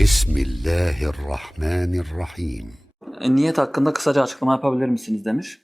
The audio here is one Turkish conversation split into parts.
Bismillahirrahmanirrahim. E, niyet hakkında kısaca açıklama yapabilir misiniz demiş.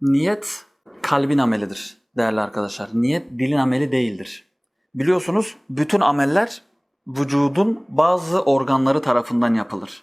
Niyet kalbin amelidir değerli arkadaşlar. Niyet dilin ameli değildir. Biliyorsunuz bütün ameller vücudun bazı organları tarafından yapılır.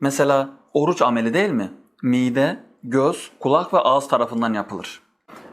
Mesela oruç ameli değil mi? Mide, göz, kulak ve ağız tarafından yapılır.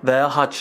Veya hac,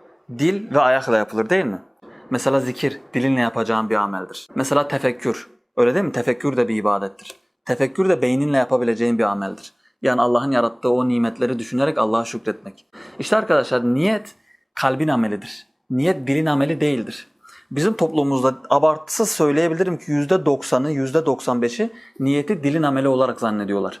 dil ve ayakla yapılır değil mi? Mesela zikir, dilinle yapacağın bir ameldir. Mesela tefekkür, öyle değil mi? Tefekkür de bir ibadettir. Tefekkür de beyninle yapabileceğin bir ameldir. Yani Allah'ın yarattığı o nimetleri düşünerek Allah'a şükretmek. İşte arkadaşlar niyet kalbin amelidir. Niyet dilin ameli değildir. Bizim toplumumuzda abartısız söyleyebilirim ki %90'ı, %95'i niyeti dilin ameli olarak zannediyorlar.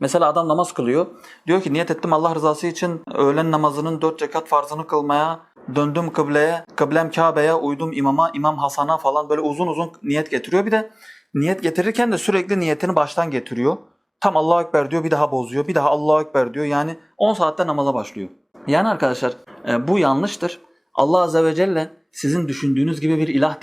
Mesela adam namaz kılıyor. Diyor ki niyet ettim Allah rızası için öğlen namazının dört rekat farzını kılmaya, döndüm kıbleye, kıblem Kabe'ye, uydum imama, imam Hasan'a falan böyle uzun uzun niyet getiriyor. Bir de niyet getirirken de sürekli niyetini baştan getiriyor. Tam Allahu Ekber diyor bir daha bozuyor. Bir daha Allahu Ekber diyor. Yani 10 saatte namaza başlıyor. Yani arkadaşlar e, bu yanlıştır. Allah Azze ve Celle sizin düşündüğünüz gibi bir ilah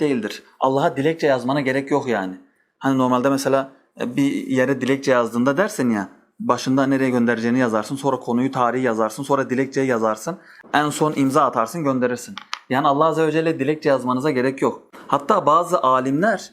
değildir. Allah'a dilekçe yazmana gerek yok yani. Hani normalde mesela e, bir yere dilekçe yazdığında dersin ya başında nereye göndereceğini yazarsın. Sonra konuyu tarihi yazarsın. Sonra dilekçeyi yazarsın. En son imza atarsın gönderirsin. Yani Allah Azze ve Celle dilekçe yazmanıza gerek yok. Hatta bazı alimler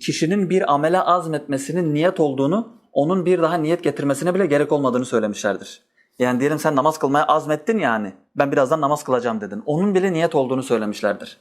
kişinin bir amele azmetmesinin niyet olduğunu, onun bir daha niyet getirmesine bile gerek olmadığını söylemişlerdir. Yani diyelim sen namaz kılmaya azmettin yani. Ben birazdan namaz kılacağım dedin. Onun bile niyet olduğunu söylemişlerdir.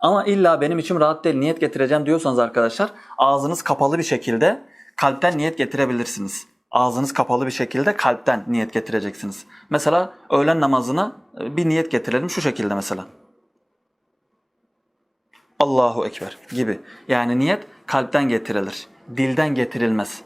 Ama illa benim içim rahat değil niyet getireceğim diyorsanız arkadaşlar ağzınız kapalı bir şekilde kalpten niyet getirebilirsiniz. Ağzınız kapalı bir şekilde kalpten niyet getireceksiniz. Mesela öğlen namazına e, bir niyet getirelim şu şekilde mesela. Allahu Ekber gibi. Yani niyet kalpten getirilir. Dilden getirilmez.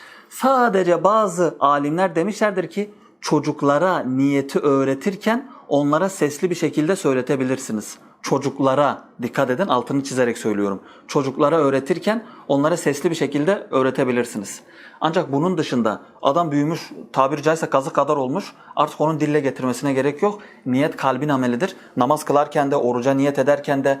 Sadece bazı alimler demişlerdir ki çocuklara niyeti öğretirken onlara sesli bir şekilde söyletebilirsiniz. Çocuklara dikkat edin altını çizerek söylüyorum. Çocuklara öğretirken onlara sesli bir şekilde öğretebilirsiniz. Ancak bunun dışında adam büyümüş tabiri caizse kazı kadar olmuş artık onun dille getirmesine gerek yok. Niyet kalbin amelidir. Namaz kılarken de oruca niyet ederken de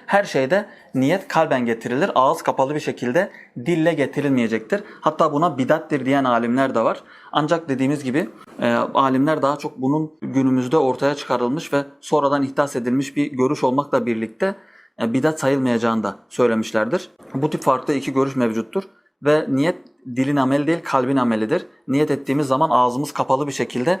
her şeyde niyet kalben getirilir. Ağız kapalı bir şekilde dille getirilmeyecektir. Hatta buna bidattir diyen alimler de var. Ancak dediğimiz gibi e, alimler daha çok bunun günümüzde ortaya çıkarılmış ve sonradan ihdas edilmiş bir görüş olmakla birlikte e, bidat sayılmayacağını da söylemişlerdir. Bu tip farklı iki görüş mevcuttur ve niyet dilin ameli değil kalbin amelidir. Niyet ettiğimiz zaman ağzımız kapalı bir şekilde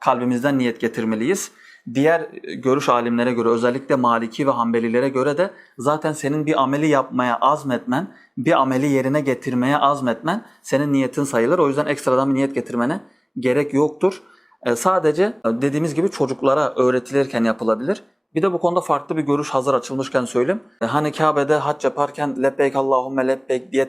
kalbimizden niyet getirmeliyiz. Diğer görüş alimlere göre özellikle Maliki ve Hanbelilere göre de zaten senin bir ameli yapmaya azmetmen, bir ameli yerine getirmeye azmetmen senin niyetin sayılır. O yüzden ekstradan bir niyet getirmene gerek yoktur. E, sadece dediğimiz gibi çocuklara öğretilirken yapılabilir. Bir de bu konuda farklı bir görüş hazır açılmışken söyleyeyim. E, Hani Kabe'de hac yaparken lebbeyk Allahümme lebbeyk diye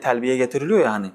telbiye getiriliyor ya hani.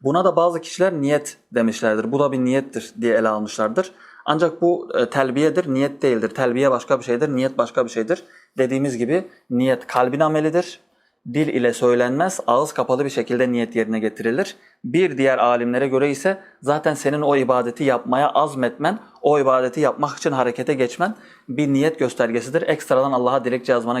Buna da bazı kişiler niyet demişlerdir. Bu da bir niyettir diye ele almışlardır. Ancak bu e, telbiyedir, niyet değildir. Telbiye başka bir şeydir, niyet başka bir şeydir. Dediğimiz gibi niyet kalbin amelidir. Dil ile söylenmez, ağız kapalı bir şekilde niyet yerine getirilir. Bir diğer alimlere göre ise zaten senin o ibadeti yapmaya azmetmen, o ibadeti yapmak için harekete geçmen bir niyet göstergesidir. Ekstradan Allah'a dilekçe yazmana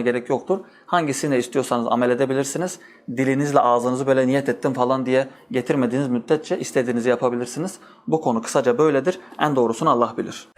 gerek yoktur. Hangisini istiyorsanız amel edebilirsiniz. Dilinizle ağzınızı böyle niyet ettim falan diye getirmediğiniz müddetçe istediğinizi yapabilirsiniz. Bu konu kısaca böyledir. En doğrusunu Allah bilir.